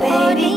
Baby.